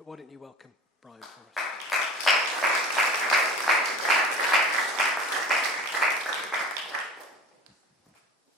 But why don't you welcome Brian for us?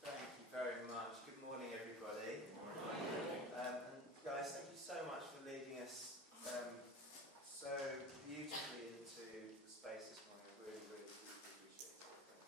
Thank you very much. Good morning, everybody. Um, and guys, thank you so much for leading us um, so beautifully into the space this morning. I really, really, really appreciate it.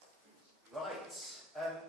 Thank you. Right. Um,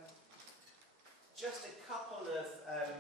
just a couple of um,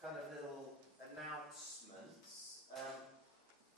kind of little announcements. Um,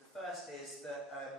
the first is that um,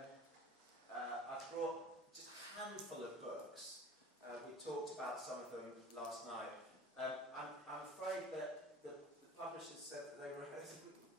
uh, I brought just a handful of books. Uh, we talked about some of them last night. Um, I'm, I'm afraid that the, the publishers said that they were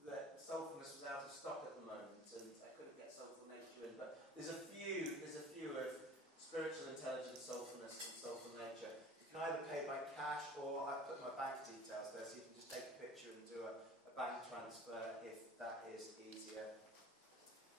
that Soulfulness was out of stock at the moment, and I couldn't get Soulful Nature in. But there's a few. There's a few of spiritual intelligence, soulfulness, and soulful nature. You can either pay by cash or I've put my bank details there, so you can just take a picture and do a, a bank transfer if that is easier.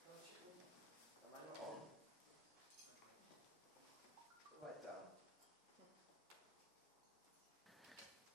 Am I not on? Right down.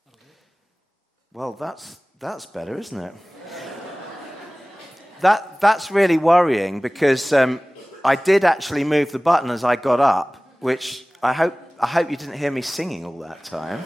That'll do. Well, that's that's better, isn't it? that that's really worrying because um, I did actually move the button as I got up, which I hope I hope you didn't hear me singing all that time.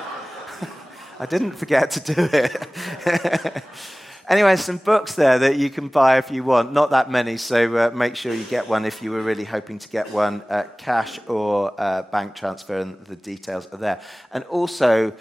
I didn't forget to do it. anyway, some books there that you can buy if you want. Not that many, so uh, make sure you get one if you were really hoping to get one. Uh, cash or uh, bank transfer, and the details are there. And also,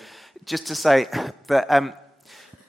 just to say that um,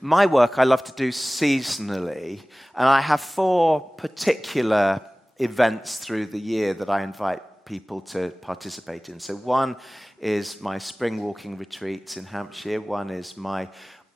my work I love to do seasonally, and I have four particular events through the year that I invite people to participate in. So, one is my spring walking retreats in Hampshire, one is my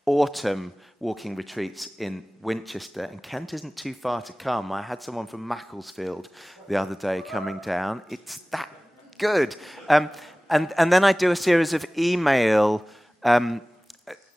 autumn walking retreats in Winchester, and Kent isn't too far to come. I had someone from Macclesfield the other day coming down. It's that good. Um, and, and then I do a series of email, um,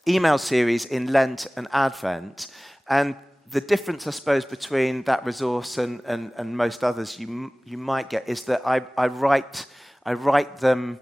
email series in Lent and Advent. And the difference, I suppose, between that resource and, and, and most others you, you might get is that I, I, write, I write them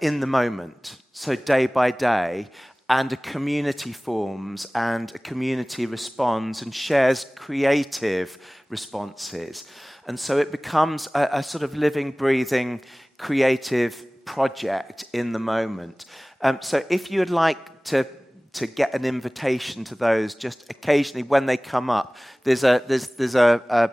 in the moment, so day by day, and a community forms and a community responds and shares creative responses. And so it becomes a, a sort of living, breathing, creative project in the moment. Um, so if you would like to to get an invitation to those just occasionally when they come up. There's a, there's, there's a,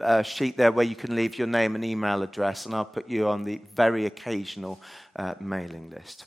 a, a, sheet there where you can leave your name and email address, and I'll put you on the very occasional uh, mailing list.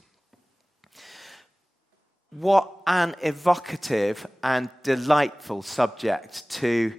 What an evocative and delightful subject to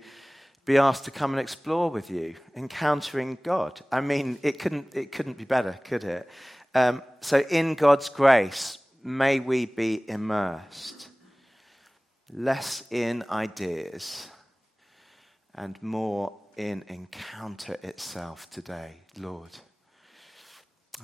be asked to come and explore with you, encountering God. I mean, it couldn't, it couldn't be better, could it? Um, so, in God's grace, may we be immersed less in ideas and more in encounter itself today, Lord.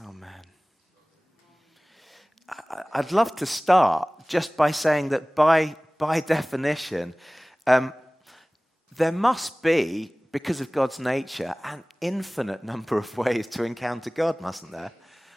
Amen. I'd love to start just by saying that by, by definition, um, there must be, because of God's nature, an infinite number of ways to encounter God, mustn't there?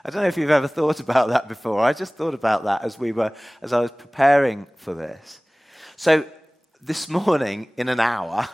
I don't know if you've ever thought about that before. I just thought about that as we were as I was preparing for this. So this morning in an hour,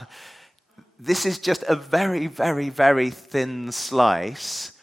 this is just a very, very, very thin slice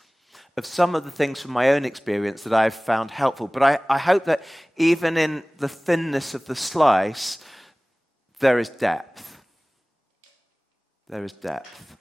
of some of the things from my own experience that I've found helpful. But I, I hope that even in the thinness of the slice, there is depth. There is depth.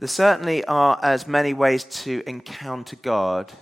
There certainly are as many ways to encounter God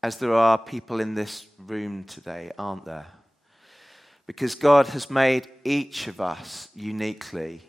as there are people in this room today, aren't there? Because God has made each of us uniquely.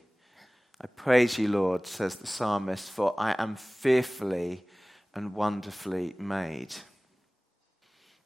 I praise you, Lord, says the psalmist, for I am fearfully and wonderfully made.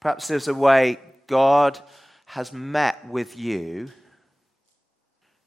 Perhaps there's a way God has met with you,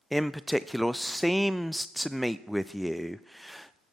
in particular, seems to meet with you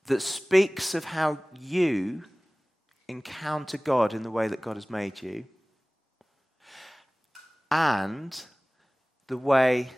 that speaks of how you encounter God in the way that God has made you and the way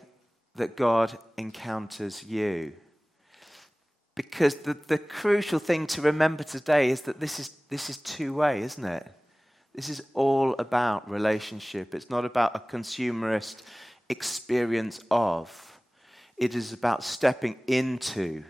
that God encounters you. Because the, the crucial thing to remember today is that this is, this is two way, isn't it? This is all about relationship. It's not about a consumerist experience of. It is about stepping into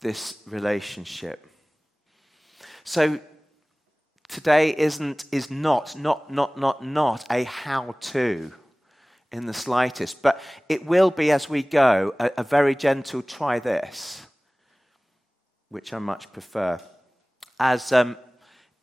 this relationship. So today isn't is not not not not not a how to in the slightest, but it will be as we go a, a very gentle try this, which I much prefer. As um,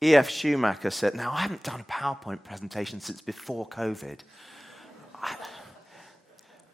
E.F. Schumacher said, now I haven't done a PowerPoint presentation since before COVID.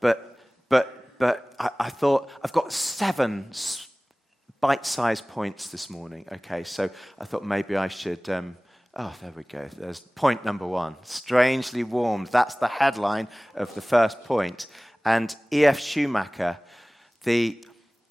But, but, but I, I thought I've got seven bite sized points this morning. Okay, so I thought maybe I should. Um, oh, there we go. There's point number one strangely warmed. That's the headline of the first point. And E.F. Schumacher, the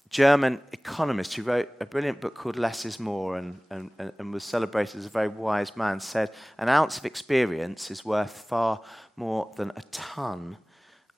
German economist who wrote a brilliant book called Less is More and, and, and was celebrated as a very wise man, said, An ounce of experience is worth far more than a ton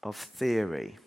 of theory.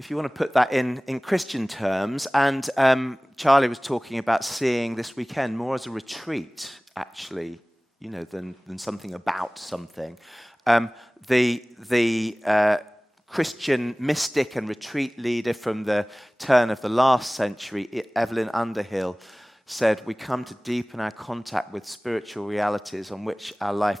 If you want to put that in, in Christian terms, and um, Charlie was talking about seeing this weekend more as a retreat, actually, you know, than, than something about something. Um, the the uh, Christian mystic and retreat leader from the turn of the last century, Evelyn Underhill, said, We come to deepen our contact with spiritual realities on which our life,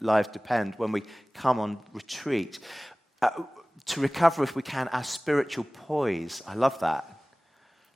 lives depend when we come on retreat. Uh, to recover, if we can, our spiritual poise. I love that.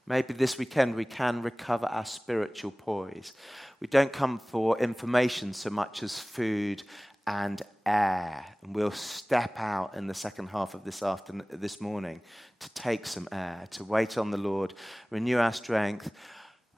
Maybe this weekend we can recover our spiritual poise. We don't come for information so much as food and air. And we'll step out in the second half of this, afternoon, this morning to take some air, to wait on the Lord, renew our strength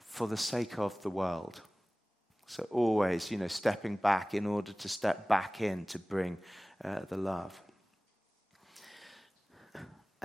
for the sake of the world. So, always, you know, stepping back in order to step back in to bring uh, the love.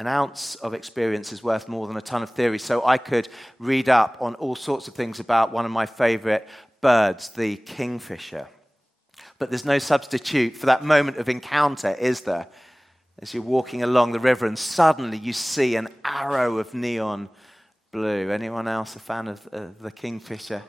An ounce of experience is worth more than a ton of theory. So, I could read up on all sorts of things about one of my favorite birds, the kingfisher. But there's no substitute for that moment of encounter, is there? As you're walking along the river and suddenly you see an arrow of neon blue. Anyone else a fan of uh, the kingfisher?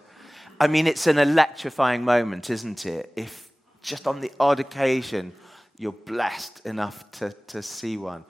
I mean, it's an electrifying moment, isn't it? If just on the odd occasion you're blessed enough to, to see one.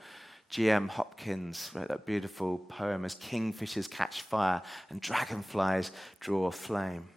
G.M. Hopkins wrote that beautiful poem as kingfishers catch fire and dragonflies draw flame.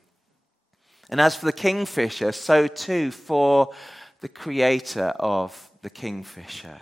And as for the kingfisher, so too for the creator of the kingfisher.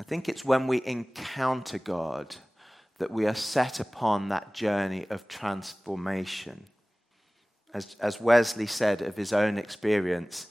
I think it's when we encounter God that we are set upon that journey of transformation. As, as Wesley said of his own experience,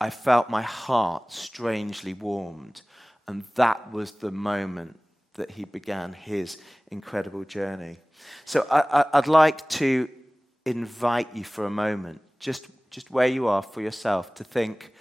I felt my heart strangely warmed, and that was the moment that he began his incredible journey. So I, would like to invite you for a moment, just, just where you are for yourself, to think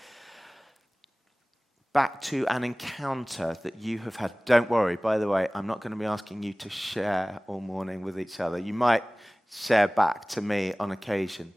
back to an encounter that you have had. Don't worry, by the way, I'm not going to be asking you to share all morning with each other. You might share back to me on occasion.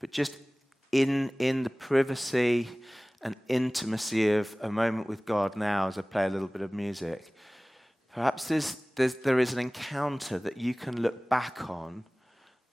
But just in, in the privacy and intimacy of a moment with God now, as I play a little bit of music, Perhaps there's, there's, there is an encounter that you can look back on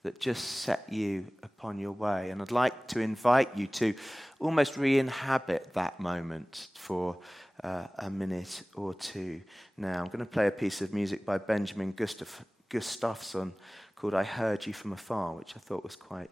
that just set you upon your way. And I'd like to invite you to almost re inhabit that moment for uh, a minute or two. Now, I'm going to play a piece of music by Benjamin Gustaf- Gustafson called I Heard You From Afar, which I thought was quite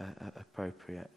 uh, appropriate.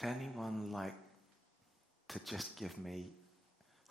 Would anyone like to just give me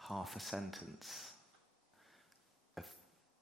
half a sentence of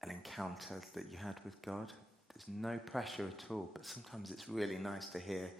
an encounter that you had with God? There's no pressure at all, but sometimes it's really nice to hear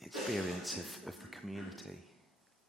the experience of, of the community.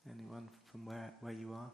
Anyone from where, where you are?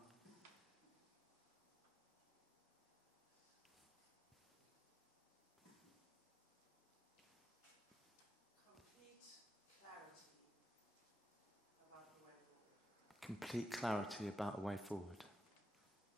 Complete clarity about a way forward.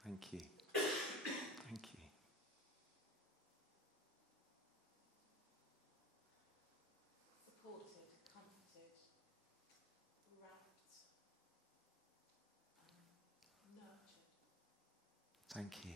Thank you. Thank you. Supported, comforted, wrapped, um, nurtured. Thank you.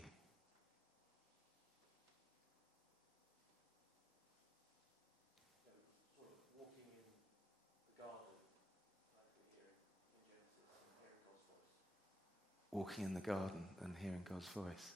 Walking in the garden and hearing God's voice.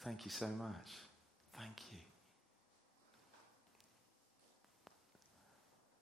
Thank you so much. Thank you.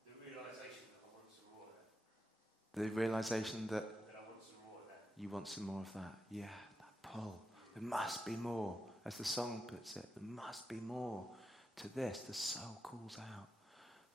The realization that I want some more of that. The realization that That I want some more of that. you want some more of that. Yeah, that pull. There must be more. As the song puts it, there must be more to this. The soul calls out.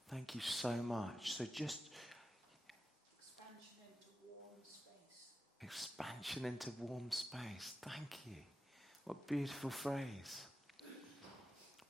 Thank you so much. So just Expansion into warm space. Expansion into warm space. Thank you. What beautiful phrase.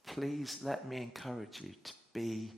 Please let me encourage you to be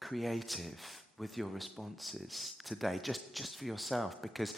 creative with your responses today, just, just for yourself, because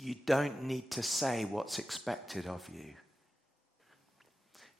you don't need to say what's expected of you.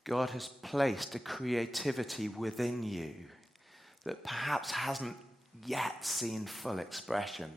God has placed a creativity within you that perhaps hasn't yet seen full expression.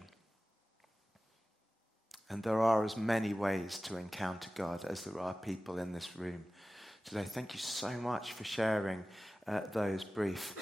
And there are as many ways to encounter God as there are people in this room today. Thank you so much for sharing uh, those brief,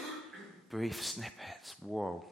brief snippets. Whoa.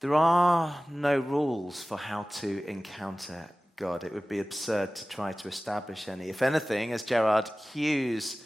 There are no rules for how to encounter God. It would be absurd to try to establish any. If anything, as Gerard Hughes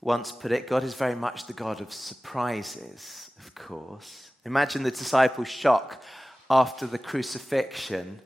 once put it, God is very much the God of surprises, of course. Imagine the disciples' shock after the crucifixion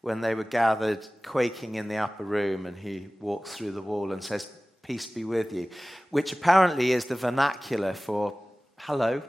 when they were gathered, quaking in the upper room, and he walks through the wall and says, Peace be with you, which apparently is the vernacular for hello,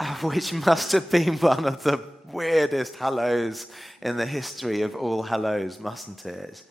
which must have been one of the weirdest hellos in the history of all hellos, mustn't it?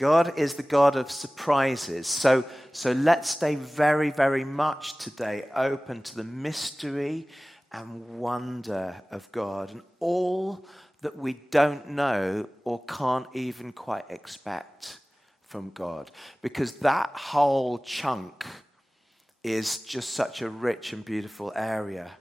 God is the God of surprises. So, so let's stay very, very much today open to the mystery and wonder of God and all that we don't know or can't even quite expect from God. Because that whole chunk is just such a rich and beautiful area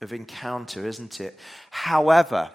of encounter, isn't it? However,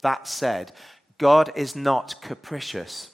that said, God is not capricious.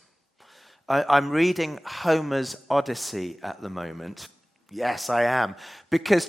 I, am reading Homer's Odyssey at the moment. Yes, I am. Because,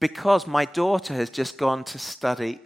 because my daughter has just gone to study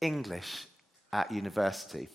English at university.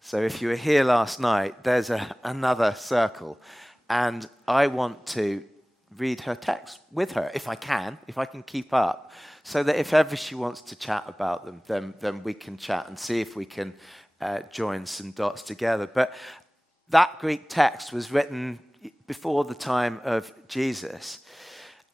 So if you were here last night, there's a, another circle. And I want to read her text with her, if I can, if I can keep up, so that if ever she wants to chat about them, then, then we can chat and see if we can uh, join some dots together. But that Greek text was written before the time of Jesus.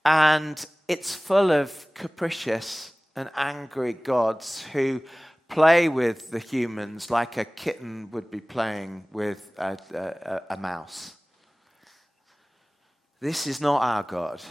And it's full of capricious and angry gods who play with the humans like a kitten would be playing with a, a, a mouse. This is not our God.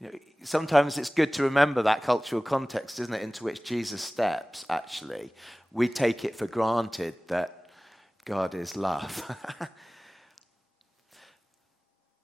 You know, sometimes it's good to remember that cultural context, isn't it, into which Jesus steps, actually. We take it for granted that God is love.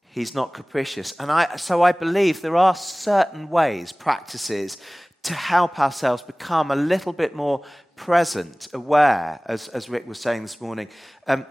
He's not capricious. And I, so I believe there are certain ways, practices, to help ourselves become a little bit more present, aware, as, as Rick was saying this morning, um,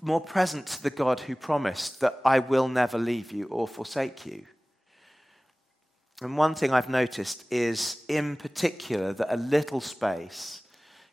more present to the God who promised that I will never leave you or forsake you. And one thing I've noticed is, in particular, that a little space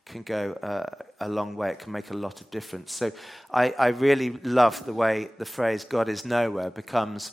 can go uh, a long way. It can make a lot of difference. So I, I really love the way the phrase God is nowhere becomes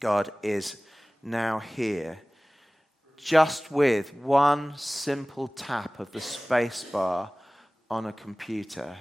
God is now here. Just with one simple tap of the space bar on a computer.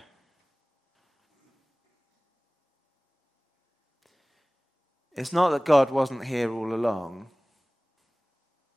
It's not that God wasn't here all along.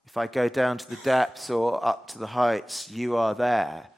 If I go down to the depths or up to the heights, you are there.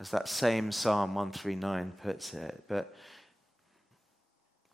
As that same Psalm 139 puts it. But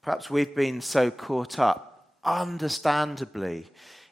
perhaps we've been so caught up, understandably,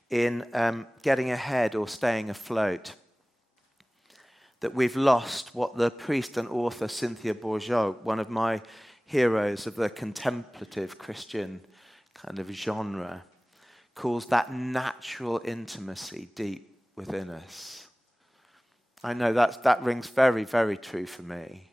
in um, getting ahead or staying afloat that we've lost what the priest and author Cynthia Bourgeault, one of my heroes of the contemplative Christian kind of genre, calls that natural intimacy deep within us. I know that's, that rings very, very true for me.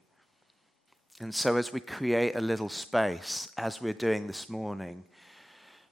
And so, as we create a little space, as we're doing this morning,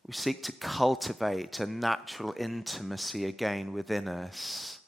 we seek to cultivate a natural intimacy again within us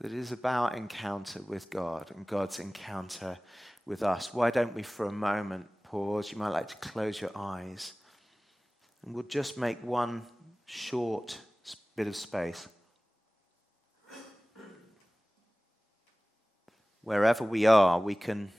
that is about encounter with God and God's encounter with us. Why don't we, for a moment, pause? You might like to close your eyes. And we'll just make one short bit of space. Wherever we are, we can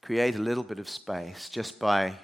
create a little bit of space just by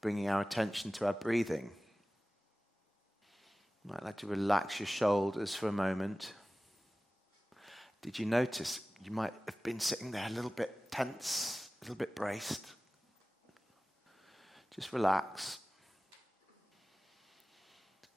bringing our attention to our breathing. You might like to relax your shoulders for a moment. Did you notice you might have been sitting there a little bit tense, a little bit braced? Just relax.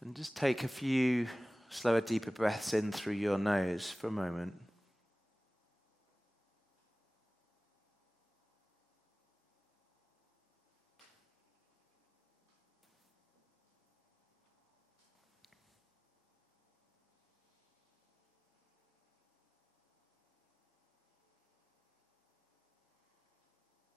And just take a few slower, deeper breaths in through your nose for a moment.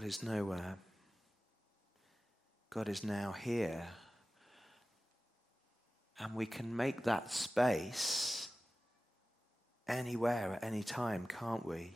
God is nowhere. God is now here. And we can make that space anywhere at any time, can't we?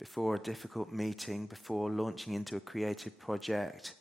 Before a difficult meeting, before launching into a creative project.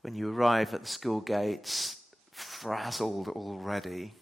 When you arrive at the school gates, frazzled already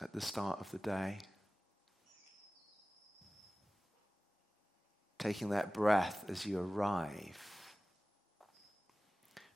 at the start of the day. Taking that breath as you arrive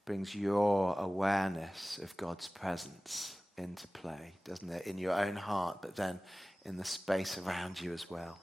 brings your awareness of God's presence into play, doesn't it? In your own heart, but then in the space around you as well.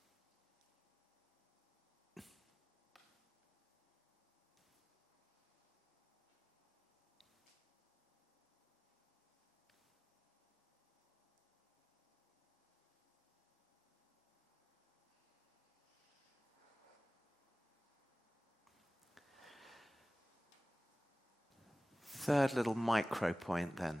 Third little micro point then.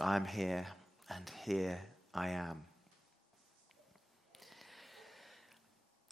I'm here and here I am.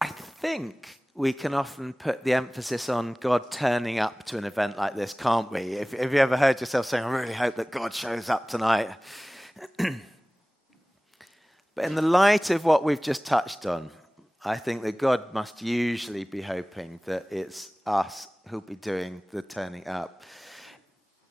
I think we can often put the emphasis on God turning up to an event like this, can't we? If, have you ever heard yourself saying, I really hope that God shows up tonight? but in the light of what we've just touched on, I think that God must usually be hoping that it's us who'll be doing the turning up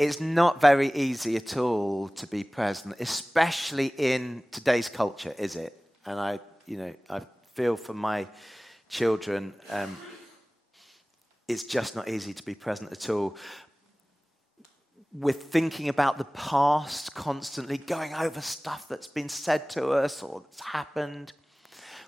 it's not very easy at all to be present, especially in today's culture, is it? And I, you know, I feel for my children, um, it's just not easy to be present at all. We're thinking about the past constantly, going over stuff that's been said to us or that's happened.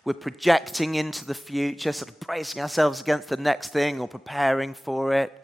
We're projecting into the future, sort of bracing ourselves against the next thing or preparing for it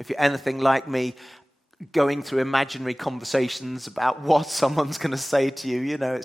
if you're anything like me, going through imaginary conversations about what someone's going to say to you, you know.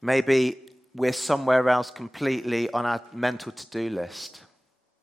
Maybe we're somewhere else completely on our mental to do list.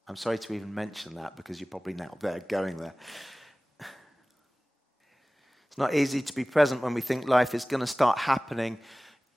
I'm sorry to even mention that because you're probably now there going there. It's not easy to be present when we think life is going to start happening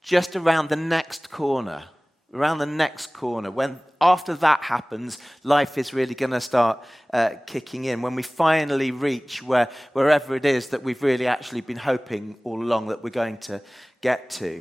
just around the next corner around the next corner, when after that happens, life is really going to start uh, kicking in. When we finally reach where, wherever it is that we've really actually been hoping all along that we're going to get to.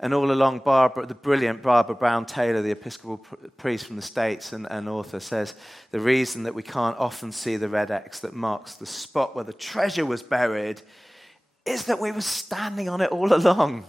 And all along, Barbara, the brilliant Barbara Brown Taylor, the Episcopal priest from the States and, and author, says the reason that we can't often see the red X that marks the spot where the treasure was buried is that we were standing on it all along.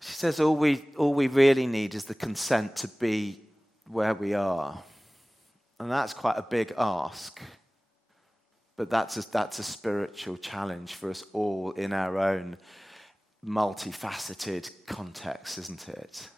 She says all we, all we really need is the consent to be where we are. And that's quite a big ask. But that's a, that's a spiritual challenge for us all in our own multifaceted context, isn't it?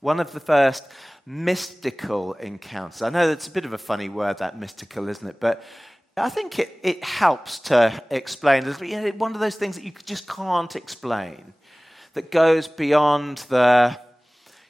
One of the first mystical encounters. I know it's a bit of a funny word, that mystical, isn't it? But I think it, it helps to explain. You know, one of those things that you just can't explain, that goes beyond the,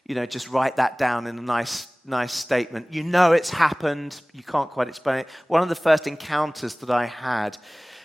you know, just write that down in a nice, nice statement. You know it's happened, you can't quite explain it. One of the first encounters that I had,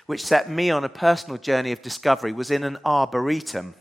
which set me on a personal journey of discovery, was in an arboretum.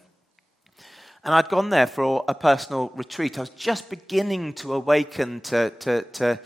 And I'd gone there for a personal retreat. I was just beginning to awaken to, to, to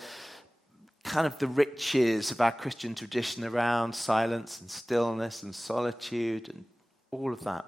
kind of the riches of our Christian tradition around silence and stillness and solitude and all of that.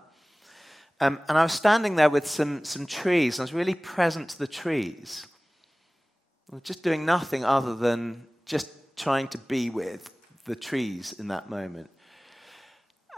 Um, and I was standing there with some, some trees, and I was really present to the trees. I was just doing nothing other than just trying to be with the trees in that moment.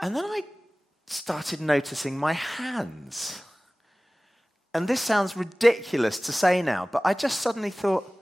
And then I started noticing my hands. And this sounds ridiculous to say now, but I just suddenly thought,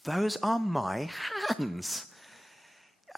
those are my hands.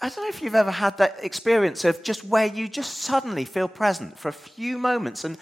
I don't know if you've ever had that experience of just where you just suddenly feel present for a few moments and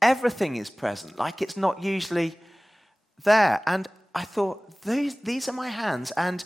everything is present, like it's not usually there. And I thought, these, these are my hands, and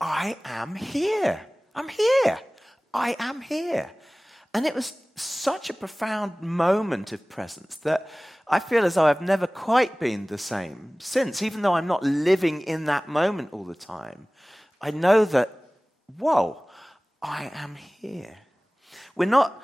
I am here. I'm here. I am here. And it was such a profound moment of presence that I feel as though I've never quite been the same since, even though I'm not living in that moment all the time. I know that, whoa, I am here. We're not,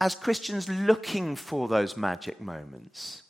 as Christians, looking for those magic moments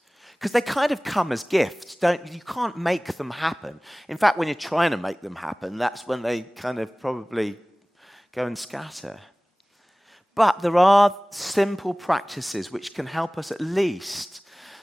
because they kind of come as gifts. Don't you can't make them happen. In fact, when you're trying to make them happen, that's when they kind of probably go and scatter. But there are simple practices which can help us at least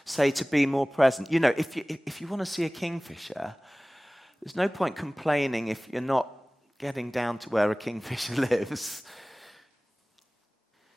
say to be more present. You know, if you, if you want to see a kingfisher, there's no point complaining if you're not getting down to where a kingfisher lives.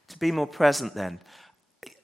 to be more present, then,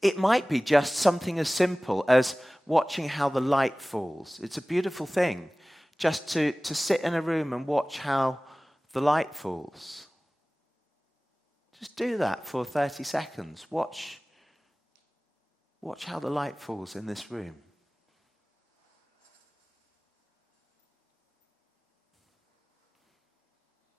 it might be just something as simple as watching how the light falls. It's a beautiful thing just to, to sit in a room and watch how the light falls. Just do that for 30 seconds. Watch Watch how the light falls in this room.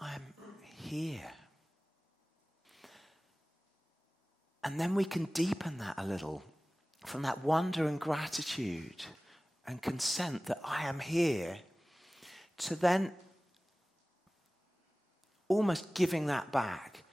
I'm here. And then we can deepen that a little from that wonder and gratitude and consent that I am here to then almost giving that back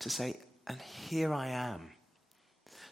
to say, and here I am.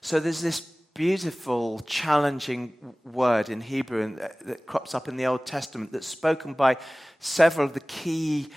So there's this beautiful, challenging word in Hebrew uh, that crops up in the Old Testament that's spoken by several of the key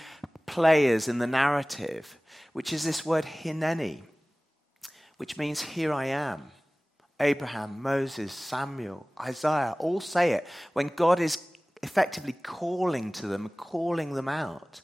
players in the narrative, which is this word hineni, which means here I am. Abraham, Moses, Samuel, Isaiah all say it when God is effectively calling to them, calling them out.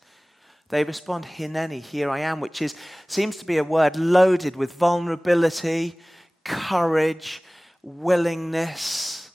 They respond, Hineni, here I am, which is, seems to be a word loaded with vulnerability, courage, willingness.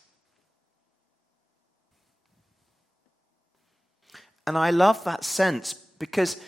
And I love that sense because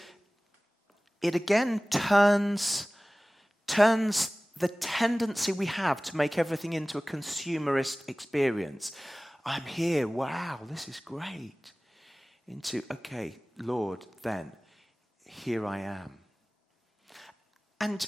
it again turns, turns the tendency we have to make everything into a consumerist experience. I'm here, wow, this is great. Into, okay, Lord, then, here I am. And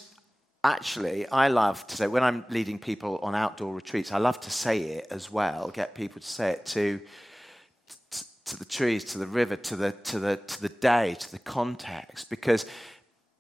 actually, I love to say, when I'm leading people on outdoor retreats, I love to say it as well, get people to say it to, to, to the trees, to the river, to the, to, the, to the day, to the context, because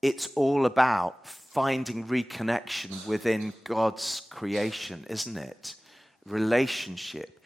it's all about finding reconnection within God's creation, isn't it? Relationship.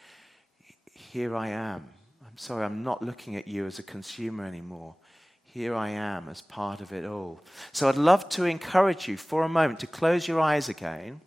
Here I am. I'm sorry, I'm not looking at you as a consumer anymore. Here I am as part of it all. So I'd love to encourage you for a moment to close your eyes again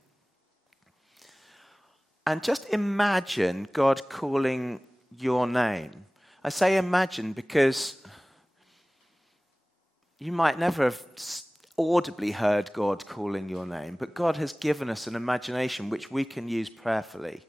and just imagine God calling your name. I say imagine because you might never have audibly heard God calling your name, but God has given us an imagination which we can use prayerfully.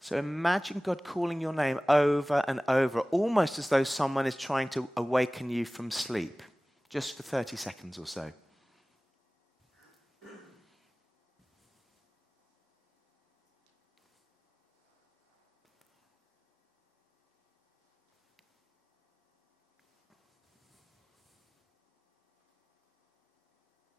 So imagine God calling your name over and over, almost as though someone is trying to awaken you from sleep, just for 30 seconds or so.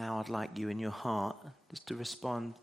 Now I'd like you in your heart just to respond,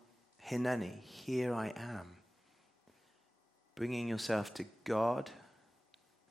Hineni, here I am. Bringing yourself to God,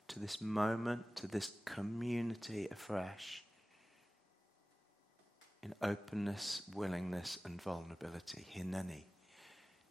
to this moment, to this community afresh, in openness, willingness, and vulnerability. Hineni,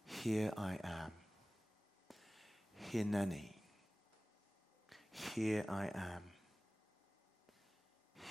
here I am. Hineni, here I am.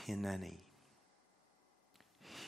Hineni.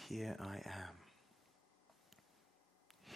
Here I am.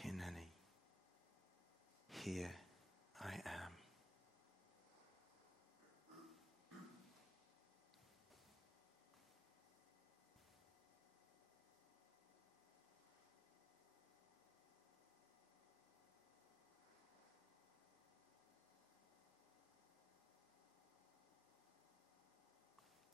Hineni. Here I am.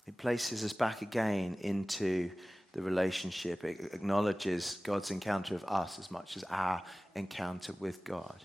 It places us back again into the relationship. It acknowledges God's encounter of us as much as our encounter with God.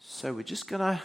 So we're just going to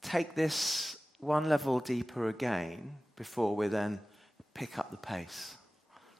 take this one level deeper again before we then pick up the pace.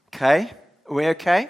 Okay? Are we okay?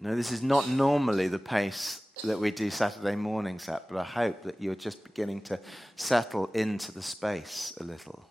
No, this is not normally the pace that we do Saturday mornings at, but I hope that you're just beginning to settle into the space a little.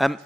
Um,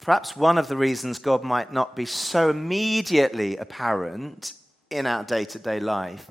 perhaps one of the reasons God might not be so immediately apparent in our day to day life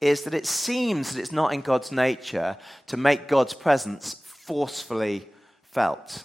is that it seems that it's not in God's nature to make God's presence forcefully felt.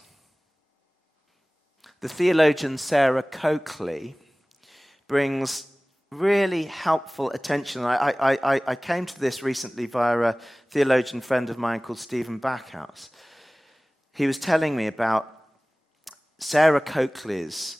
The theologian Sarah Coakley brings really helpful attention. I, I, I, came to this recently via a theologian friend of mine called Stephen Backhouse. He was telling me about Sarah Coakley's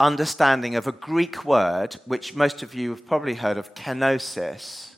understanding of a Greek word, which most of you have probably heard of, kenosis,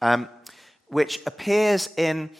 um, which appears in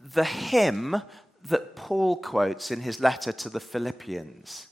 the hymn that Paul quotes in his letter to the Philippians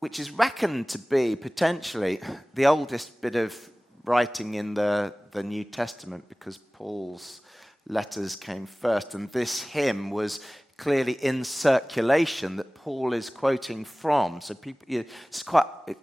which is reckoned to be potentially the oldest bit of writing in the, the New Testament because Paul's letters came first. And this hymn was clearly in circulation that Paul is quoting from. So people, it's quite, it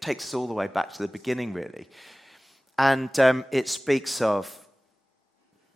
takes us all the way back to the beginning, really. And um, it speaks of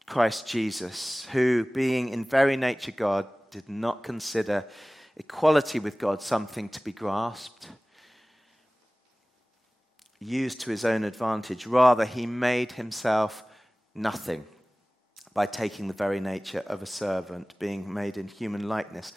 Christ Jesus, who, being in very nature God, did not consider equality with God something to be grasped, used to his own advantage. Rather, he made himself nothing by taking the very nature of a servant, being made in human likeness.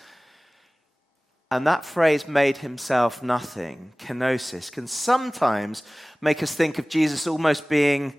And that phrase, made himself nothing, kenosis, can sometimes make us think of Jesus almost being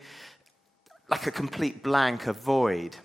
like a complete blank, a void.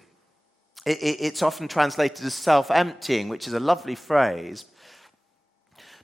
It, it, it's often translated as self emptying, which is a lovely phrase.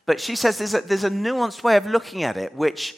But she says there's a, there's a nuanced way of looking at it, which,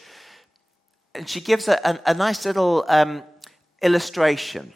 and she gives a, a, a nice little um, illustration.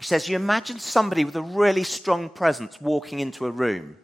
She says, You imagine somebody with a really strong presence walking into a room,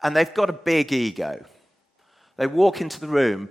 and they've got a big ego. They walk into the room,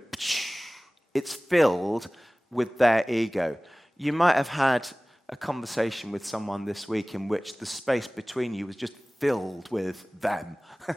it's filled with their ego. You might have had a conversation with someone this week in which the space between you was just filled with them.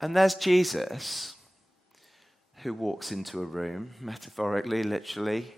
and there's Jesus who walks into a room, metaphorically, literally,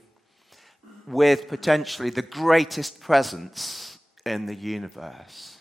with potentially the greatest presence in the universe.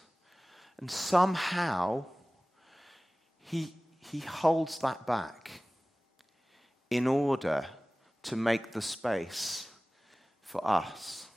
And somehow he, he holds that back in order to make the space for us.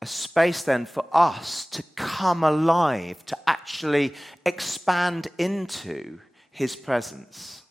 A space then for us to come alive, to actually expand into his presence.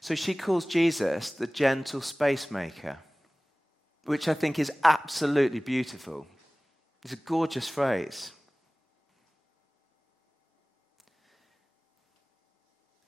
So she calls Jesus the gentle space maker, which I think is absolutely beautiful. It's a gorgeous phrase.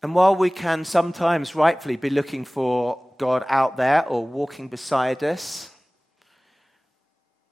And while we can sometimes rightfully be looking for God out there or walking beside us,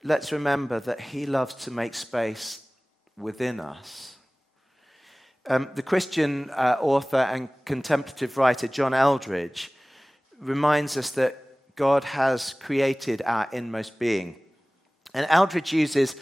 let's remember that He loves to make space within us. Um, the Christian uh, author and contemplative writer John Eldredge reminds us that God has created our inmost being. And Eldredge uses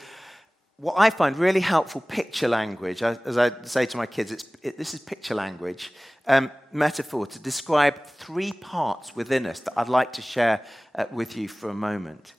what I find really helpful picture language, as I say to my kids, it, this is picture language, um, metaphor to describe three parts within us that I'd like to share uh, with you for a moment.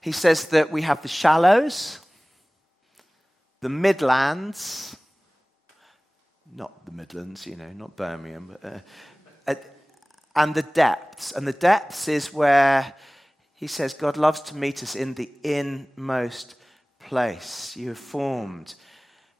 He says that we have the shallows, the midlands, not the Midlands, you know, not Birmingham, but, uh, and the depths. And the depths is where he says God loves to meet us in the inmost place. You have formed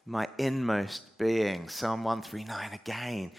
my inmost being. Psalm 139 again.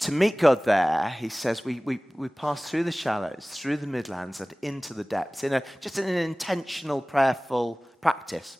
To meet God there, he says, we, we, we pass through the shallows, through the midlands, and into the depths, in a, just in an intentional, prayerful practice.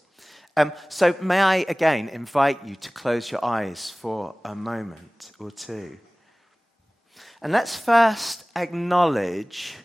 Um, so, may I again invite you to close your eyes for a moment or two? And let's first acknowledge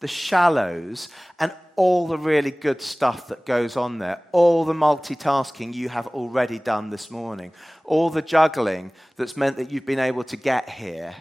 the shallows and all the really good stuff that goes on there, all the multitasking you have already done this morning, all the juggling that's meant that you've been able to get here,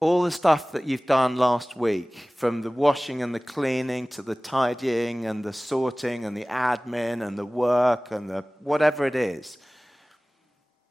all the stuff that you've done last week, from the washing and the cleaning to the tidying and the sorting and the admin and the work and the whatever it is.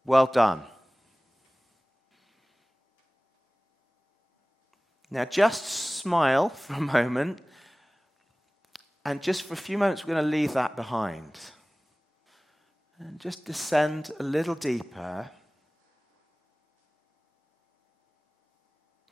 Well done. Now, just smile for a moment and just for a few moments, we're going to leave that behind. And just descend a little deeper.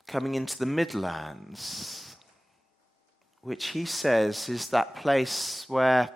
Coming into the Midlands, which he says is that place where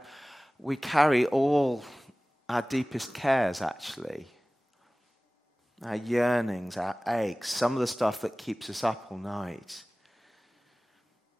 we carry all our deepest cares, actually. Our yearnings, our aches, some of the stuff that keeps us up all night.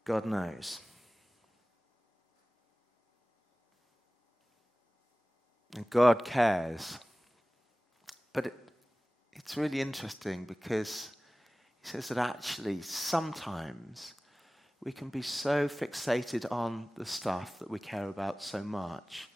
God knows. And God cares. But it, it's really interesting because he says that actually sometimes we can be so fixated on the stuff that we care about so much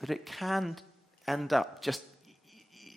that it can end up just,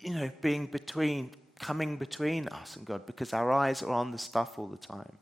you know, being between, coming between us and God because our eyes are on the stuff all the time.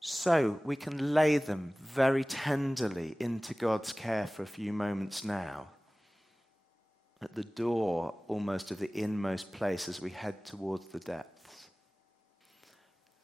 So we can lay them very tenderly into God's care for a few moments now. At the door almost of the inmost place as we head towards the depths.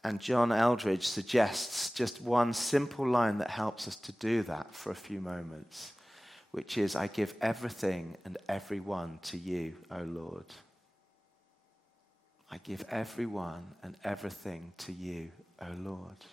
And John Eldredge suggests just one simple line that helps us to do that for a few moments, which is I give everything and everyone to you, O Lord. I give everyone and everything to you, O Lord.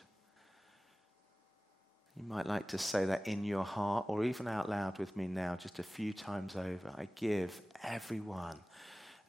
You might like to say that in your heart or even out loud with me now, just a few times over. I give everyone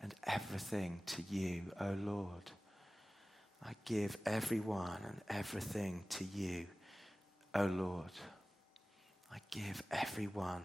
and everything to you, O Lord. I give everyone and everything to you, O Lord. I give everyone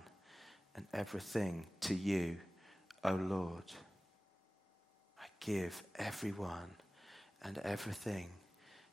and everything to you, O Lord. I give everyone and everything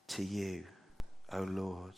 to you, O Lord.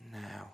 And now,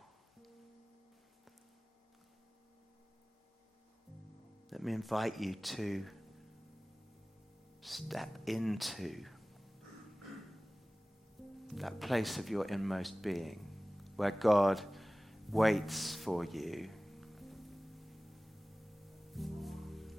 let me invite you to step into that place of your inmost being where God waits for you.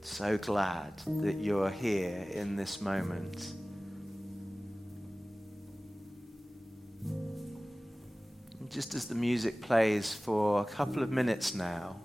So glad that you're here in this moment. Just as the music plays for a couple of minutes now,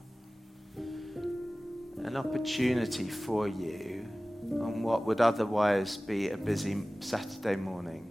an opportunity for you on what would otherwise be a busy Saturday morning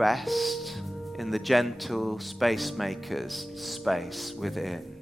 rest in the gentle space maker's space within.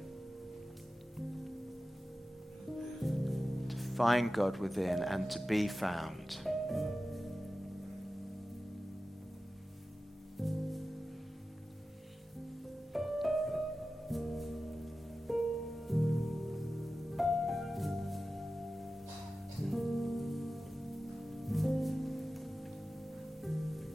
To find God within and to be found.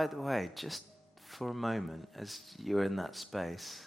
By the way, just for a moment, as you're in that space,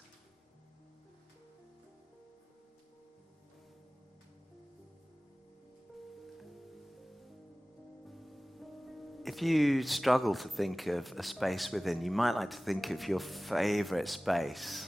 if you struggle to think of a space within, you might like to think of your favorite space,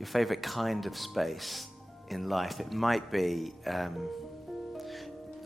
your favorite kind of space in life. It might be. Um,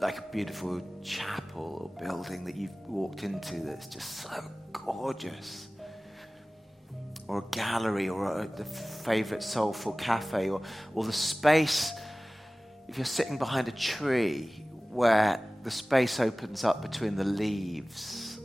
like a beautiful chapel or building that you've walked into that's just so gorgeous. Or a gallery or a, the favorite soulful cafe or, or the space, if you're sitting behind a tree where the space opens up between the leaves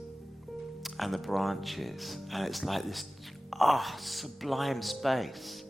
and the branches and it's like this ah oh, sublime space.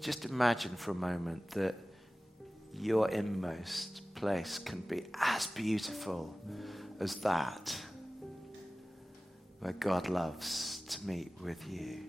Just imagine for a moment that your inmost place can be as beautiful as that, where God loves to meet with you.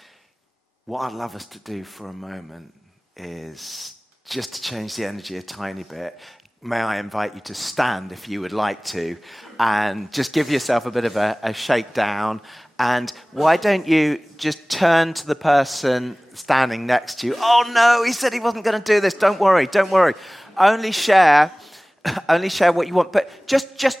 What I'd love us to do for a moment is just to change the energy a tiny bit. May I invite you to stand if you would like to and just give yourself a bit of a, a shakedown And why don't you just turn to the person standing next to you? Oh no, he said he wasn't going to do this. Don't worry, don't worry. Only share, only share what you want. But just, just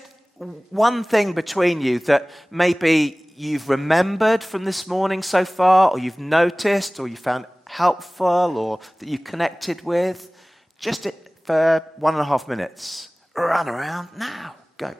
one thing between you that maybe you've remembered from this morning so far, or you've noticed, or you found helpful, or that you connected with. Just for one and a half minutes. Run around now. Go.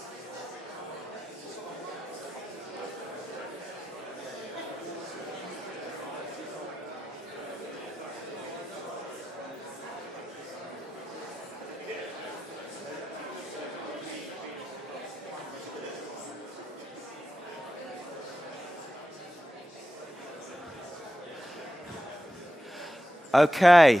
Okay.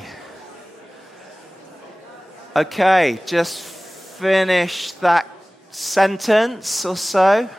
Okay, just finish that sentence or so.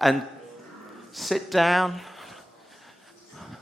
And sit down.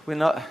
We're not.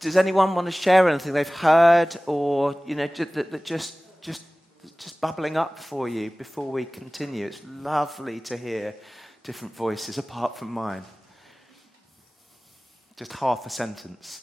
Does anyone want to share anything they've heard or, you know, just, just, just bubbling up for you before we continue? It's lovely to hear different voices apart from mine. Just half a sentence.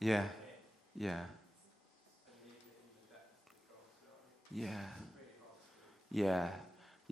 Yeah, yeah. Yeah. Yeah.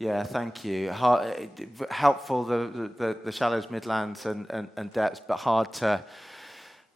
Yeah, thank you. Hard, eh, helpful the, the, the shallows, midlands, and, and, and depths, but hard to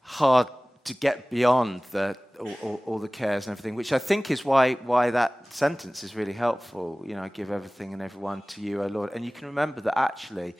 hard to get beyond the all, all, all, the cares and everything, which I think is why why that sentence is really helpful. You know, I give everything and everyone to you, O Lord, and you can remember that actually.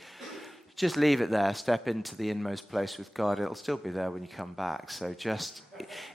Just leave it there, step into the inmost place with God. It'll still be there when you come back. So just,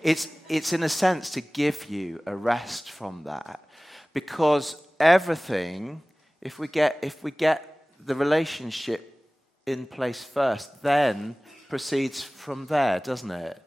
it's, it's in a sense to give you a rest from that. Because everything if we get, if we get the relationship in place first, then proceeds from there, doesn't it?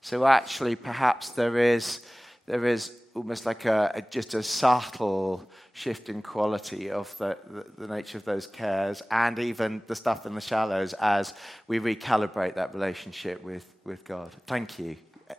So actually, perhaps there is, there is almost like a, a just a subtle shift in quality of the, the, the, nature of those cares and even the stuff in the shallows as we recalibrate that relationship with, with God. Thank you.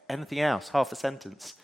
Anything else? Half a sentence.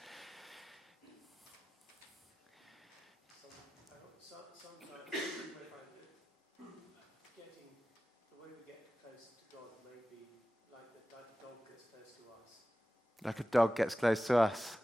Like a dog gets close to us.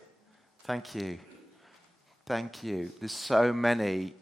Thank you. Thank you. There's so many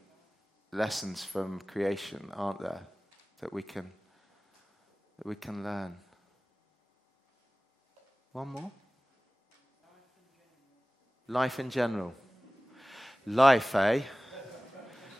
lessons from creation, aren't there, that we can that we can learn. One more. Life in general. Life, eh?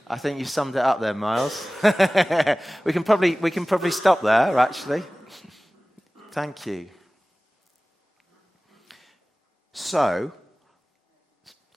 I think you summed it up there, Miles. we can probably we can probably stop there, actually. Thank you. So,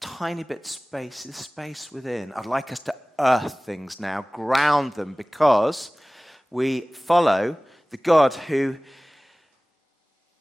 tiny bit space, is space within. I'd like us to earth things now, ground them, because we follow the God who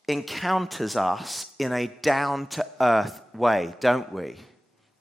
encounters us in a down to earth way, don't we?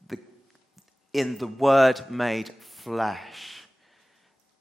The, in the Word made flesh.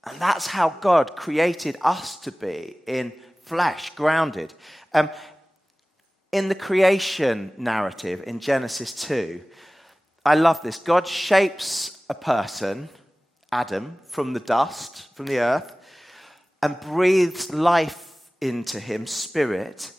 And that's how God created us to be in flesh, grounded. Um, in the creation narrative in Genesis 2, I love this. God shapes a person, Adam, from the dust, from the earth, and breathes life into him, spirit,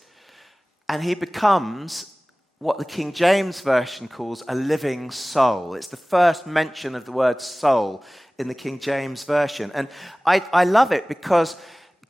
and he becomes what the King James Version calls a living soul. It's the first mention of the word soul in the King James Version. And I, I love it because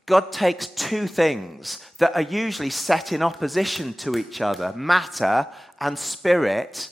God takes two things that are usually set in opposition to each other matter and spirit.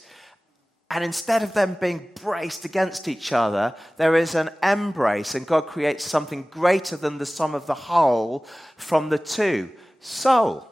And instead of them being braced against each other, there is an embrace, and God creates something greater than the sum of the whole from the two soul.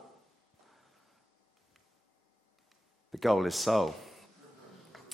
The goal is soul,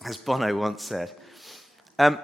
as Bono once said. Um,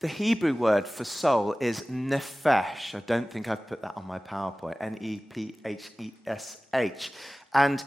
the Hebrew word for soul is nephesh. I don't think I've put that on my PowerPoint. N E P H E S H. And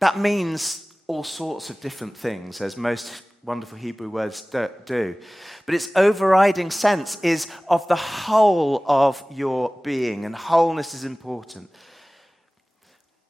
that means all sorts of different things, as most wonderful Hebrew words do. But its overriding sense is of the whole of your being, and wholeness is important.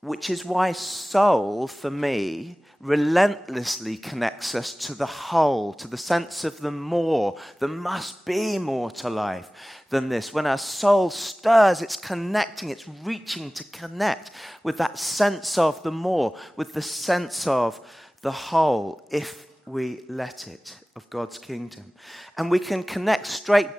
Which is why soul, for me, relentlessly connects us to the whole, to the sense of the more. There must be more to life than this. When our soul stirs, it's connecting, it's reaching to connect with that sense of the more, with the sense of the whole, if we let it, of God's kingdom. And we can connect straight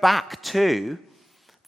back to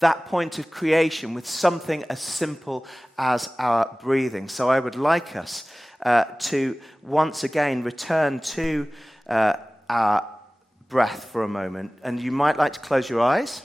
that point of creation with something as simple as our breathing. So I would like us uh, to once again return to uh, our breath for a moment. And you might like to close your eyes.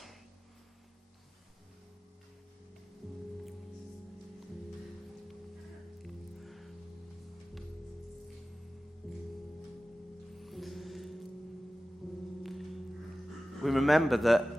We remember that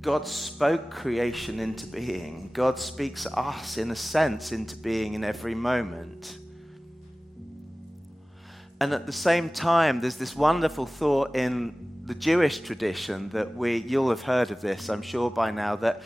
God spoke creation into being. God speaks us, in a sense, into being in every moment. And at the same time, there's this wonderful thought in the Jewish tradition that we, you'll have heard of this, I'm sure by now, that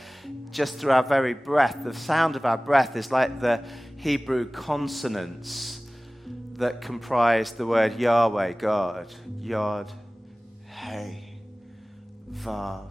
just through our very breath, the sound of our breath is like the Hebrew consonants that comprise the word Yahweh, God. Yod, Hey, Vav,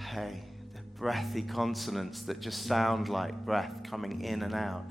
Hey. The breathy consonants that just sound like breath coming in and out.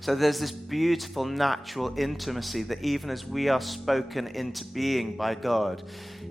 So there's this beautiful natural intimacy that even as we are spoken into being by God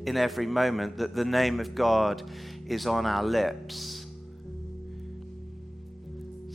in every moment, that the name of God is on our lips.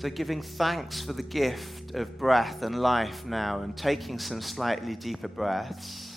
So giving thanks for the gift of breath and life now and taking some slightly deeper breaths.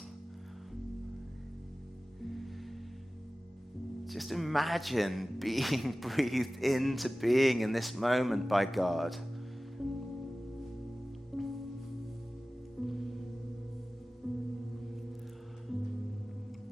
Just imagine being breathed into being in this moment by God.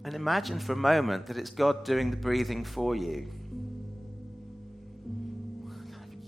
And imagine for a moment that it's God doing the breathing for you.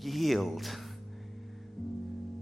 Yield.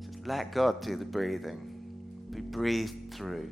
Just let God do the breathing. Be breathed through.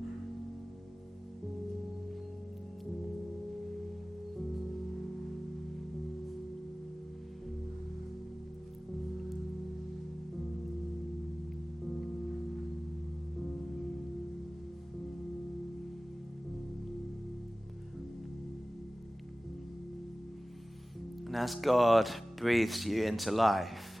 As God breathes you into life,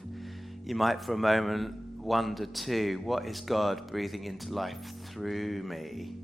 you might for a moment wonder too what is God breathing into life through me?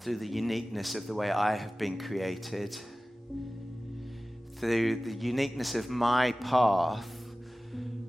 Through the uniqueness of the way I have been created, through the uniqueness of my path,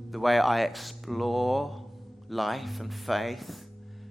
the way I explore life and faith,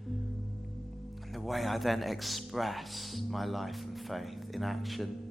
and the way I then express my life and faith in action.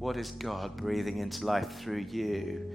What is God breathing into life through you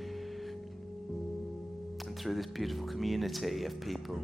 and through this beautiful community of people?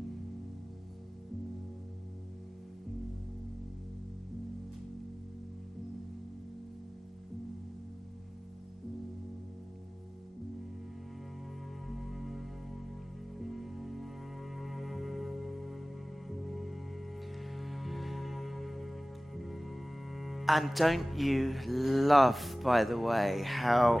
And don't you love, by the way, how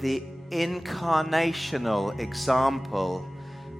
the incarnational example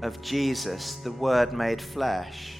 of Jesus, the Word made flesh,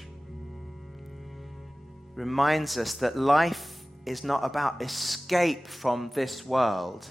reminds us that life is not about escape from this world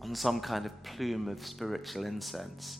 on some kind of plume of spiritual incense,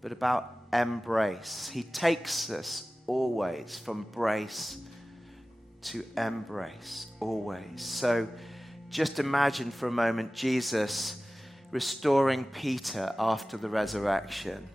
but about embrace. He takes us always from brace to embrace, always. So just imagine for a moment Jesus restoring Peter after the resurrection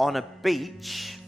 on a beach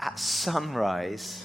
at sunrise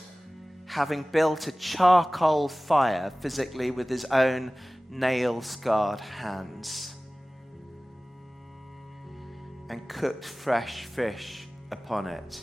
having built a charcoal fire physically with his own nail scarred hands and cooked fresh fish upon it.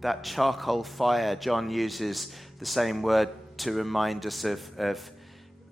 That charcoal fire, John uses the same word to remind us of, of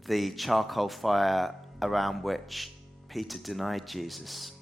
the charcoal fire around which Peter denied Jesus.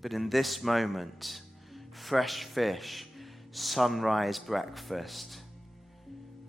But in this moment, fresh fish sunrise breakfast.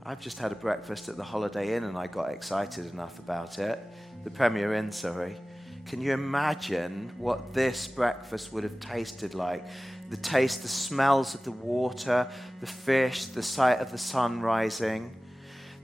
I've just had a breakfast at the Holiday Inn and I got excited enough about it. The Premier Inn, sorry. Can you imagine what this breakfast would have tasted like? The taste, the smells of the water, the fish, the sight of the sun rising,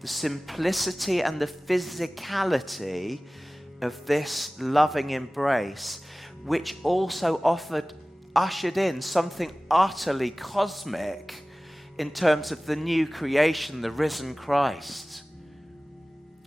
the simplicity and the physicality of this loving embrace, which also offered ushered in something utterly cosmic in terms of the new creation, the risen Christ.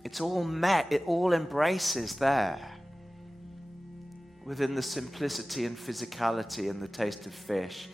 It's all met, it all embraces there within the simplicity and physicality and the taste of fish,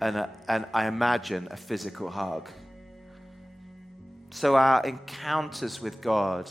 and, a, and I imagine a physical hug. So our encounters with God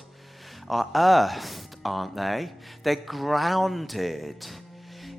are earthed, aren't they? They're grounded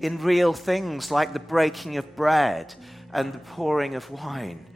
in real things like the breaking of bread and the pouring of wine,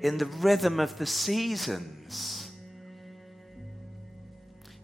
in the rhythm of the seasons,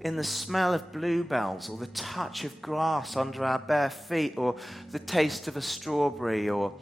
in the smell of bluebells or the touch of grass under our bare feet or the taste of a strawberry or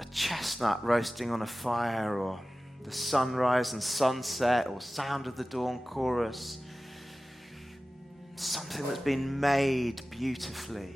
a chestnut roasting on a fire or the sunrise and sunset or sound of the dawn chorus something that's been made beautifully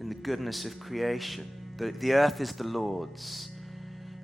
in the goodness of creation. The, the earth is the Lord's.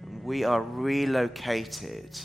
And we are relocated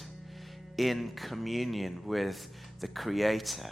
in communion with the Creator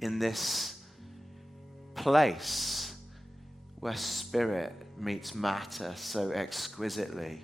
in this place where spirit meets matter so exquisitely.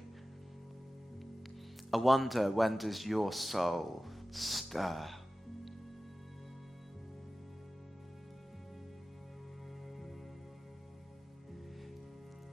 I wonder when does your soul stir?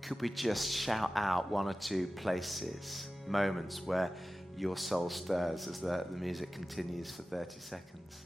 could we just shout out one or two places, moments where your soul stirs as the, the music continues for 30 seconds?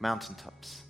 Mountaintops.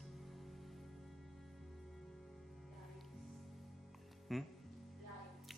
Hmm?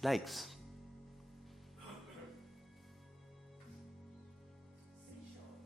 Lakes.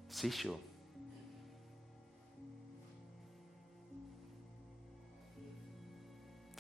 Seashore.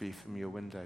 view from your window.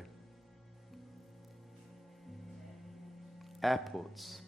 Airports.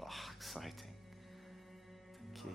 Oh, exciting. Thank you.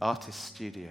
Artist studio.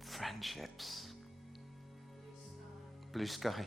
Friendships. Blue sky.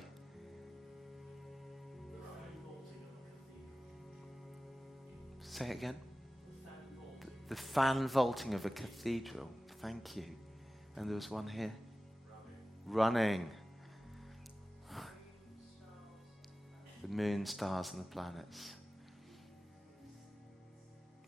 Say it again. The fan vaulting of a cathedral. Thank you. And there was one here. Running. The moon, stars, and the planets.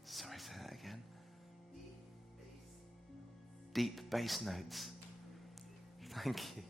Sorry, say that again. Deep bass notes. Thank you.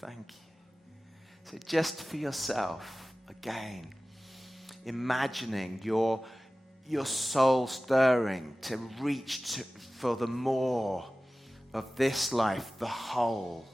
Thank you. So, just for yourself, again, imagining your, your soul stirring to reach to, for the more of this life, the whole,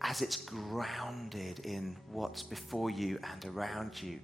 as it's grounded in what's before you and around you,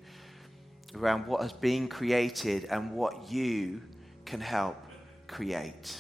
around what has been created and what you can help create.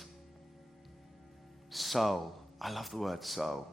Soul, I love the word soul,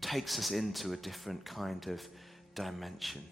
takes us into a different kind of dimension.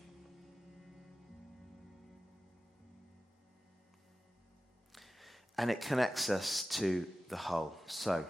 And it connects us to the whole. So,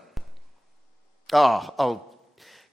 ah, oh, oh,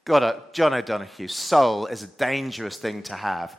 God, uh, John O'Donohue, soul is a dangerous thing to have.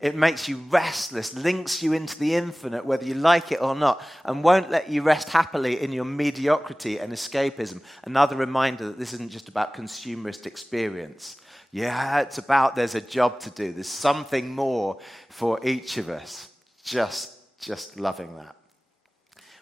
It makes you restless, links you into the infinite, whether you like it or not, and won't let you rest happily in your mediocrity and escapism. Another reminder that this isn't just about consumerist experience. Yeah, it's about there's a job to do, there's something more for each of us. Just, just loving that.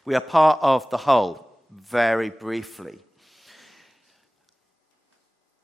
We are part of the whole, very briefly.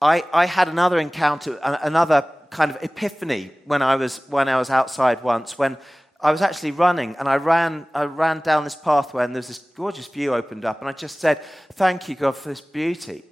I, I had another encounter, another kind of epiphany when I was, when I was outside once, when I was actually running and I ran, I ran down this pathway and there was this gorgeous view opened up and I just said, Thank you, God, for this beauty.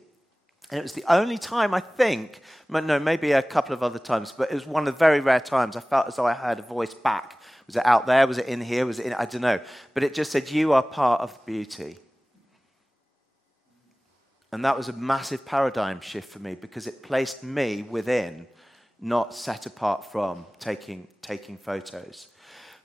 And it was the only time I think, no, maybe a couple of other times, but it was one of the very rare times I felt as though I had a voice back. Was it out there? Was it in here? Was it in, I don't know. But it just said, You are part of beauty. And that was a massive paradigm shift for me because it placed me within not set apart from taking, taking photos.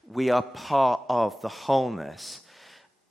We are part of the wholeness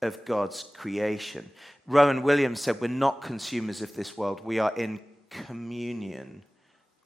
of God's creation. Rowan Williams said, We're not consumers of this world, we are in communion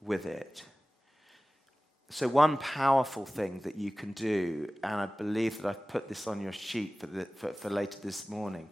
with it. So, one powerful thing that you can do, and I believe that I've put this on your sheet for, the, for, for later this morning,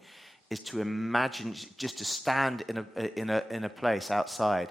is to imagine, just to stand in a, in, a, in a place outside,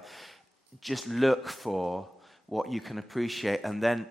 just look for what you can appreciate, and then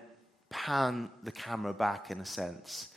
pan the camera back in a sense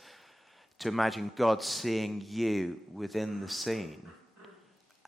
to imagine God seeing you within the scene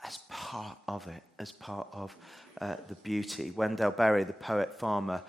as part of it, as part of uh, the beauty. Wendell Berry, the poet farmer,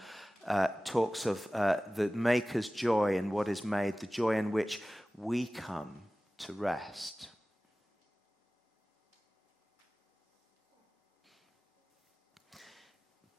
uh, talks of uh, the Maker's joy in what is made, the joy in which we come to rest.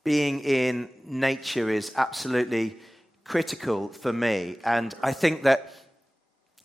Being in nature is absolutely critical for me. And I think that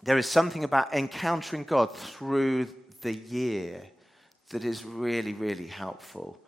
there is something about encountering God through the year that is really, really helpful.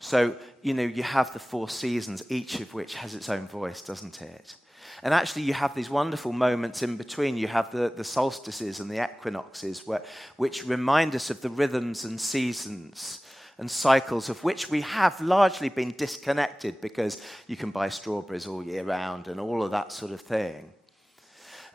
So, you know, you have the four seasons, each of which has its own voice, doesn't it? And actually, you have these wonderful moments in between. You have the, the solstices and the equinoxes, where, which remind us of the rhythms and seasons and cycles of which we have largely been disconnected because you can buy strawberries all year round and all of that sort of thing.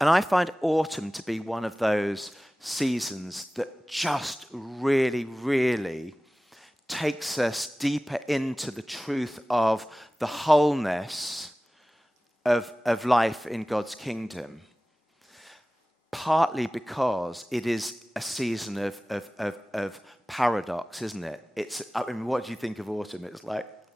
And I find autumn to be one of those seasons that just really, really takes us deeper into the truth of the wholeness of, of life in God's kingdom partly because it is a season of, of, of, of, paradox, isn't it? It's, I mean, what do you think of autumn? It's like,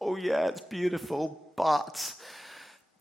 oh yeah, it's beautiful, but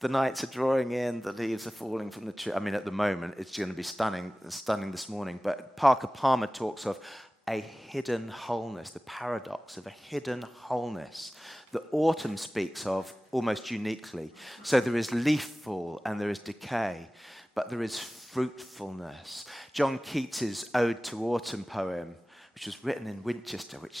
the nights are drawing in, the leaves are falling from the tree. I mean, at the moment, it's going to be stunning, stunning this morning. But Parker Palmer talks of a hidden wholeness, the paradox of a hidden wholeness that autumn speaks of almost uniquely. So there is leaf fall and there is decay but there is fruitfulness. John Keats's Ode to Autumn poem, which was written in Winchester, which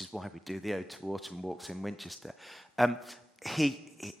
is why we do the Ode to Autumn walks in Winchester, um, he, he,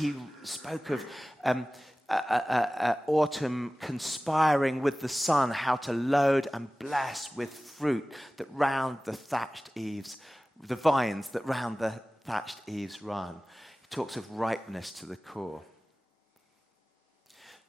he, spoke of um, uh, uh, uh, autumn conspiring with the sun, how to load and bless with fruit that round the thatched eaves, the vines that round the thatched eaves run. He talks of ripeness to the core.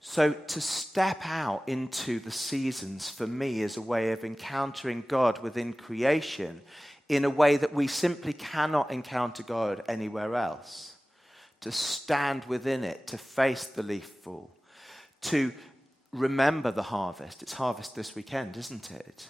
So, to step out into the seasons for me is a way of encountering God within creation in a way that we simply cannot encounter God anywhere else. To stand within it, to face the leaf fall, to remember the harvest. It's harvest this weekend, isn't it?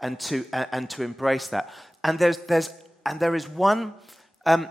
And to, and to embrace that. And, there's, there's, and there is one um,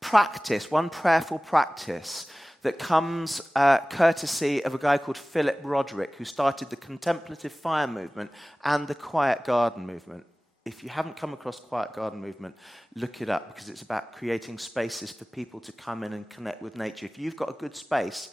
practice, one prayerful practice that comes uh, courtesy of a guy called Philip Roderick, who started the contemplative fire movement and the quiet garden movement. If you haven't come across quiet garden movement, look it up because it's about creating spaces for people to come in and connect with nature. If you've got a good space,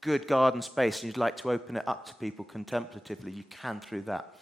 good garden space, and you'd like to open it up to people contemplatively, you can through that.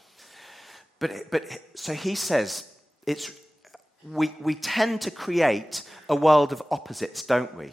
But, but so he says, it's, we, we tend to create a world of opposites, don't we?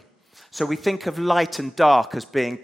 So we think of light and dark as being,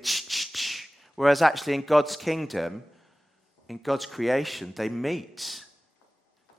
whereas actually in God's kingdom, in God's creation, they meet.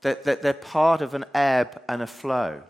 That they're, they're part of an ebb and a flow.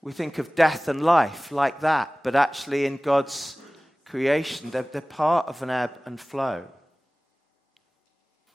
We think of death and life like that, but actually, in God's creation, they're, they're part of an ebb and flow.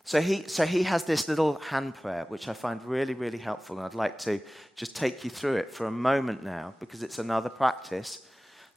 So he, so he has this little hand prayer, which I find really, really helpful, and I'd like to just take you through it for a moment now, because it's another practice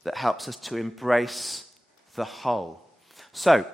that helps us to embrace the whole. So,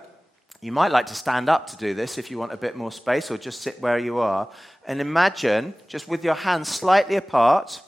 you might like to stand up to do this if you want a bit more space, or just sit where you are. And imagine, just with your hands slightly apart,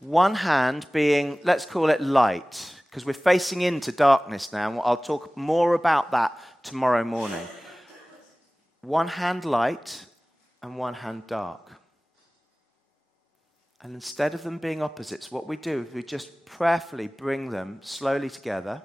one hand being, let's call it light, because we're facing into darkness now, and I'll talk more about that tomorrow morning. One hand light and one hand dark. And instead of them being opposites, what we do is we just prayerfully bring them slowly together.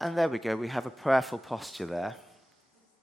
And there we go, we have a prayerful posture there.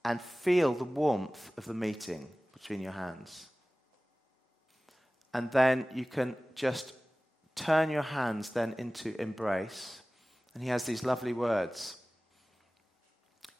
And feel the warmth of the meeting between your hands. And then you can just turn your hands then into embrace. And he has these lovely words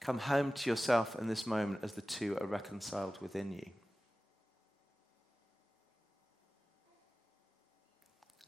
Come home to yourself in this moment as the two are reconciled within you.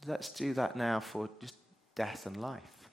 Let's do that now for just death and life.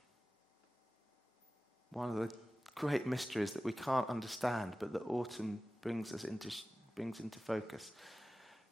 One of the great mysteries that we can't understand, but that autumn brings us into, brings into focus.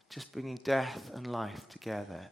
Just bringing death and life together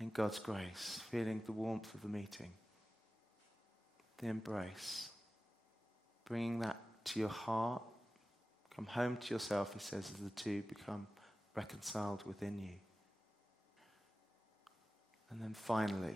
in God's grace, feeling the warmth of the meeting, the embrace, bringing that to your heart. Come home to yourself, he says, as the two become reconciled within you. And then finally,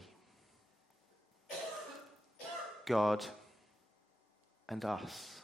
God and us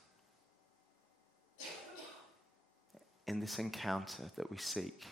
in this encounter that we seek,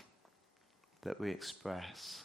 that we express,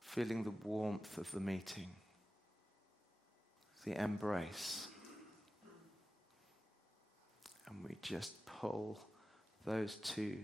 feeling the warmth of the meeting, the embrace. And we just pull those two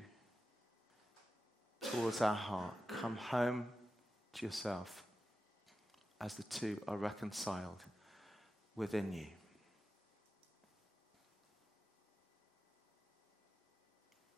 towards our heart. Come home to yourself as the two are reconciled within you.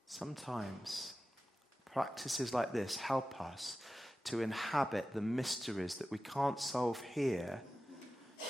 Sometimes practices like this help us to inhabit the mysteries that we can't solve here,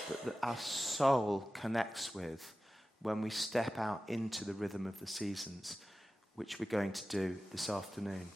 but that our soul connects with when we step out into the rhythm of the seasons, which we're going to do this afternoon.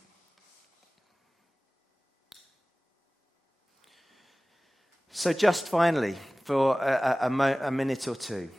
So, just finally, for a, a, mo- a, minute or two,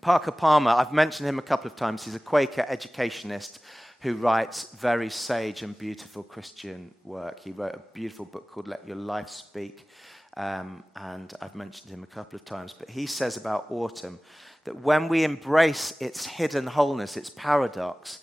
Parker Palmer, I've mentioned him a couple of times. He's a Quaker educationist who writes very sage and beautiful Christian work. He wrote a beautiful book called Let Your Life Speak, um, and I've mentioned him a couple of times. But he says about autumn that when we embrace its hidden wholeness, its paradox,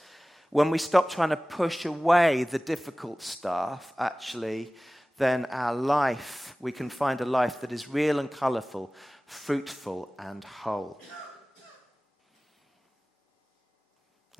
when we stop trying to push away the difficult stuff, actually, then our life, we can find a life that is real and colorful, fruitful and whole.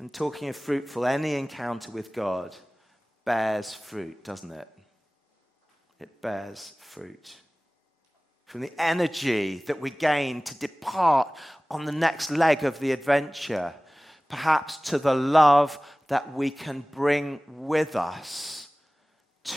And talking of fruitful, any encounter with God bears fruit, doesn't it? It bears fruit. From the energy that we gain to depart on the next leg of the adventure, perhaps to the love that we can bring with us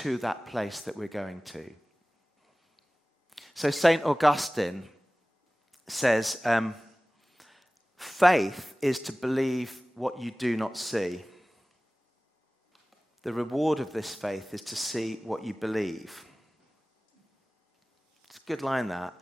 to that place that we're going to. So, St. Augustine says, um, faith is to believe what you do not see. The reward of this faith is to see what you believe. It's a good line, that.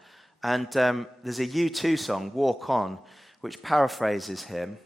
And um, there's a U2 song, Walk On, which paraphrases him.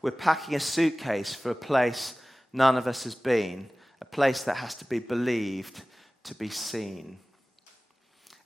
We're packing a suitcase for a place none of us has been a place that has to be believed to be seen.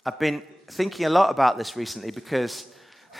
I've been thinking a lot about this recently because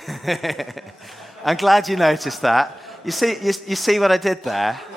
I'm glad you noticed that. You see, you, you see what I did there?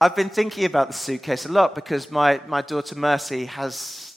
I've been thinking about the suitcase a lot because my, my daughter Mercy has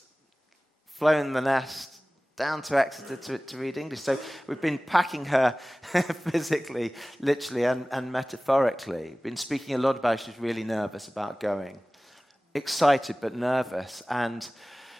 flown the nest down to Exeter to, to read English. So we've been packing her physically, literally, and, and metaphorically. Been speaking a lot about She's really nervous about going. Excited but nervous. And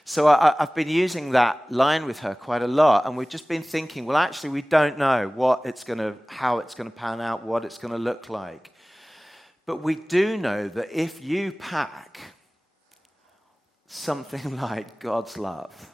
So I, I've been using that line with her quite a lot, and we've just been thinking, well, actually, we don't know what it's going to, how it's going to pan out, what it's going to look like. But we do know that if you pack something like God's love,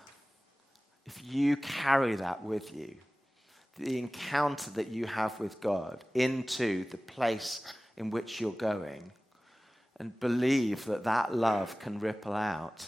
if you carry that with you, the encounter that you have with God into the place in which you're going, and believe that that love can ripple out,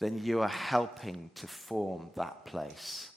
then you are helping to form that place,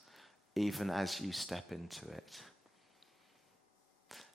even as you step into it.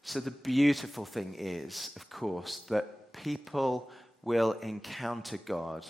So, the beautiful thing is, of course, that people will encounter God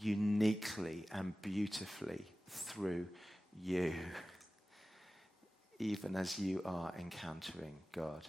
uniquely and beautifully through you, even as you are encountering God.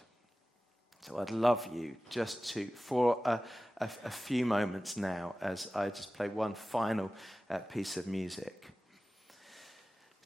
So, I'd love you just to, for a, a, a few moments now, as I just play one final uh, piece of music,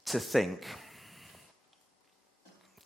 to think,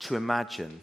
to imagine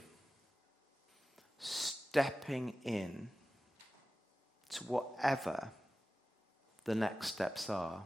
stepping in to whatever the next steps are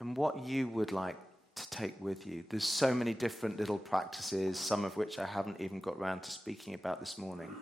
and what you would like to take with you. There's so many different little practices, some of which I haven't even got round to speaking about this morning.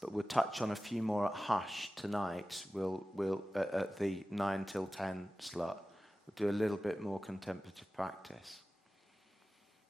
But we'll touch on a few more at Hush tonight. We'll, we'll uh, at the 9 till 10 slot. We'll do a little bit more contemplative practice.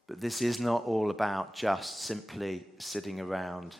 But this is not all about just simply sitting around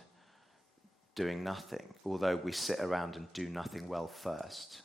doing nothing, although we sit around and do nothing well first.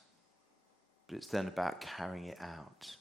But it's then about carrying it out.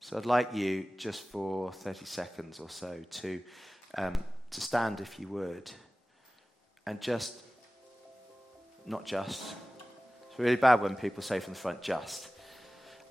So I'd like you, just for 30 seconds or so, to, um, to stand if you would, and just, not just, it's really bad when people say from the front, just.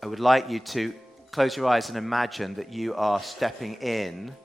I would like you to close your eyes and imagine that you are stepping in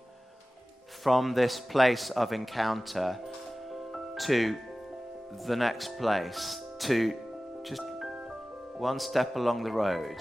from this place of encounter to the next place, to just one step along the road.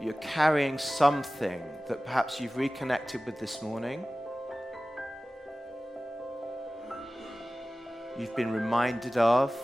You're carrying something that perhaps you've reconnected with this morning. You've been reminded of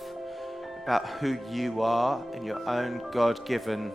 about who you are in your own God given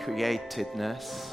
createdness.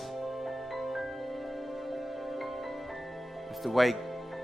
Of the way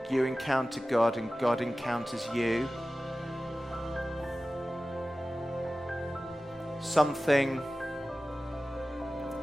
you encounter God and God encounters you. Something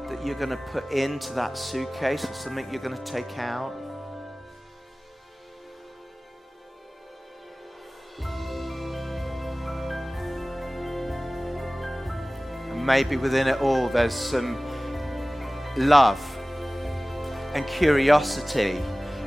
that you're going to put into that suitcase or something you're going to take out. And maybe within it all, there's some love and curiosity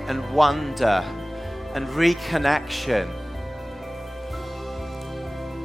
and wonder and reconnection.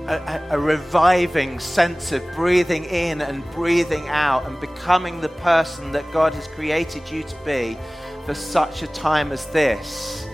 A, a, reviving sense of breathing in and breathing out and becoming the person that God has created you to be for such a time as this.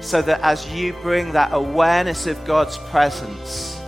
So that as you bring that awareness of God's presence,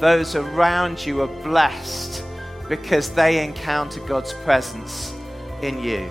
those around you are blessed because they encounter God's presence in you.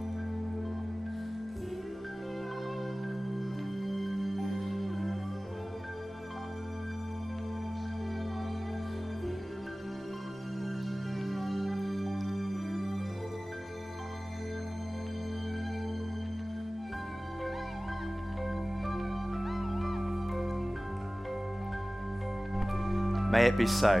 Be so.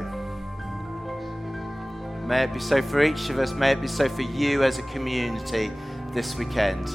May it be so for each of us. May it be so for you as a community this weekend.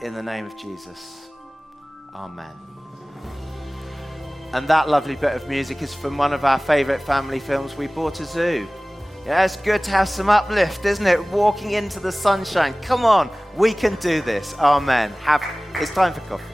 In the name of Jesus. Amen. And that lovely bit of music is from one of our favorite family films, We Bought a Zoo. Yeah, it's good to have some uplift, isn't it? Walking into the sunshine. Come on, we can do this. Amen. Have, it's time for coffee.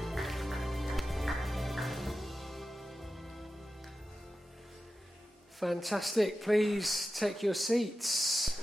Fantastic. Please take your seats.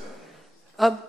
Um,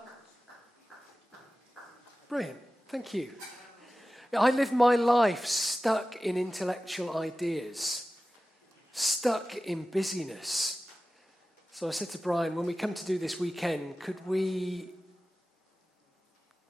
brilliant. Thank you. I live my life stuck in intellectual ideas, stuck in busyness. So I said to Brian, when we come to do this weekend, could we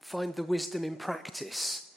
find the wisdom in practice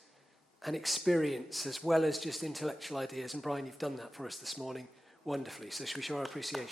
and experience as well as just intellectual ideas? And Brian, you've done that for us this morning wonderfully. So should we show our appreciation?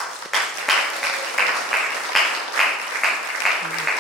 Amén.